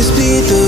always be the.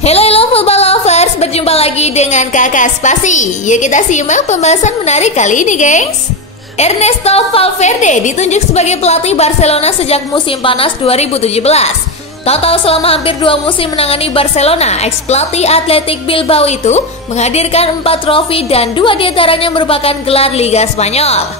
Hello hello football lovers, berjumpa lagi dengan kakak Spasi. Yuk kita simak pembahasan menarik kali ini gengs. Ernesto Valverde ditunjuk sebagai pelatih Barcelona sejak musim panas 2017 Total selama hampir dua musim menangani Barcelona, ex-pelatih Atletik Bilbao itu menghadirkan empat trofi dan dua di antaranya merupakan gelar Liga Spanyol.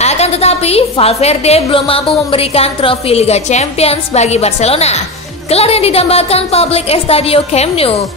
Akan tetapi, Valverde belum mampu memberikan trofi Liga Champions bagi Barcelona, gelar yang didambakan publik Estadio Camp Nou.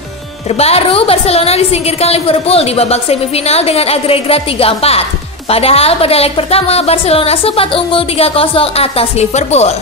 Terbaru, Barcelona disingkirkan Liverpool di babak semifinal dengan agregat 3-4. Padahal pada leg pertama, Barcelona sempat unggul 3-0 atas Liverpool.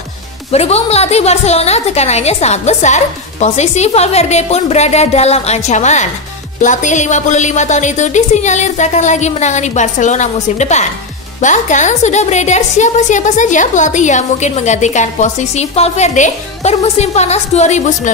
Berhubung melatih Barcelona tekanannya sangat besar, posisi Valverde pun berada dalam ancaman. Pelatih 55 tahun itu disinyalir tak akan lagi menangani Barcelona musim depan. Bahkan sudah beredar siapa-siapa saja pelatih yang mungkin menggantikan posisi Valverde per musim panas 2019.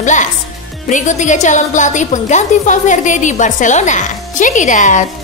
Berikut tiga calon pelatih pengganti Valverde di Barcelona. Check it out.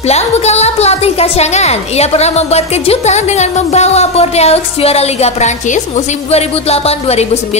Blanc bukanlah pelatih kacangan. Ia pernah membuat kejutan dengan membawa Bordeaux juara Liga Prancis musim 2008-2009.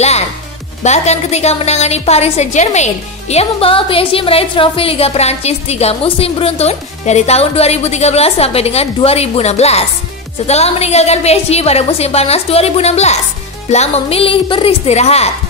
Bahkan ketika menangani Paris Saint-Germain, ia membawa PSG meraih trofi Liga Prancis 3 musim beruntun dari tahun 2013 sampai dengan 2016. Setelah meninggalkan PSG pada musim panas 2016, Blanc memilih beristirahat.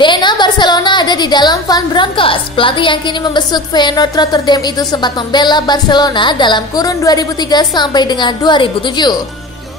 DNA Barcelona ada di dalam Van Bronckhorst. Pelatih yang kini membesut Feyenoord Rotterdam itu sempat membela Barcelona dalam kurun 2003 sampai dengan 2007.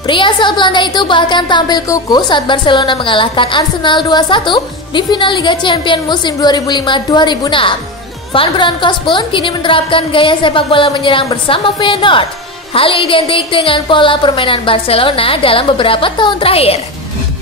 Pria asal Belanda itu bahkan tampil kukuh saat Barcelona mengalahkan Arsenal 2-1 di final Liga Champions musim 2005-2006. Van Bronckhorst pun kini menerapkan gaya sepak bola menyerang bersama Feyenoord. Hal identik dengan pola permainan Barcelona dalam beberapa tahun terakhir.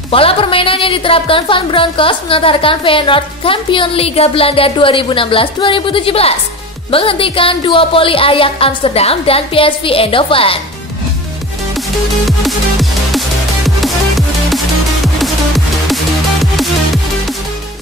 Pola permainan yang diterapkan Van Bronckhorst mengantarkan Feyenoord kampion Liga Belanda 2016-2017, menghentikan duopoli Ajax Amsterdam dan PSV Eindhoven.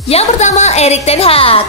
Yang pertama, Erik Ten Hag.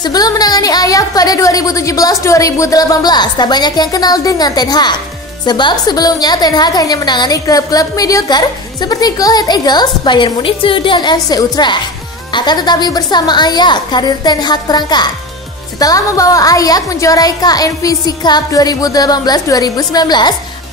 Sebelum menangani Ajax pada 2017-2018, tak banyak yang kenal dengan Ten Hag. Sebab sebelumnya Ten Hag hanya menangani klub-klub mediocre seperti Go Ahead Eagles, Bayern Munich dan FC Utrecht. Akan tetapi bersama Ajax, karir Ten Hag terangkat. Setelah membawa Ajax menjuarai KNVC Cup 2018-2019,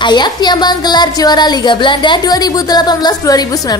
Ajax diambang gelar juara Liga Belanda 2018-2019.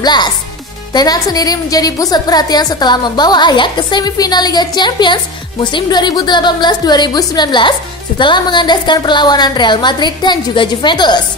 Ten Hag sendiri menjadi pusat perhatian setelah membawa Ajax ke semifinal Liga Champions musim 2018-2019 setelah mengandaskan perlawanan Real Madrid dan juga Juventus.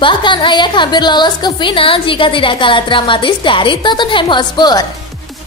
Bahkan Ajax hampir lolos ke final jika tidak kalah dramatis dari Tottenham Hotspur.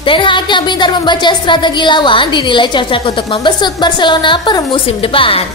Ten Hag yang pintar membaca strategi lawan dinilai cocok untuk membesut Barcelona per musim depan.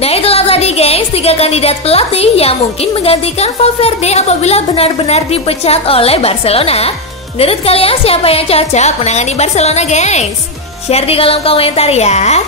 Nah itulah tadi gengs, tiga kandidat pelatih yang mungkin menggantikan Valverde apabila benar-benar dipecat oleh Barcelona. Menurut kalian siapa yang cocok menangani Barcelona, gengs? Share di kolom komentar ya.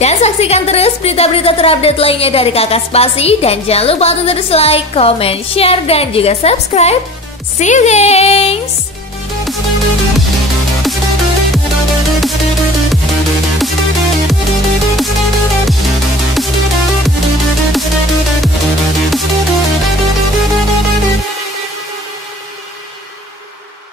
Dan saksikan terus berita-berita terupdate lainnya dari Kakak Spasi dan jangan lupa untuk terus like, comment, share dan juga subscribe. See you, gengs!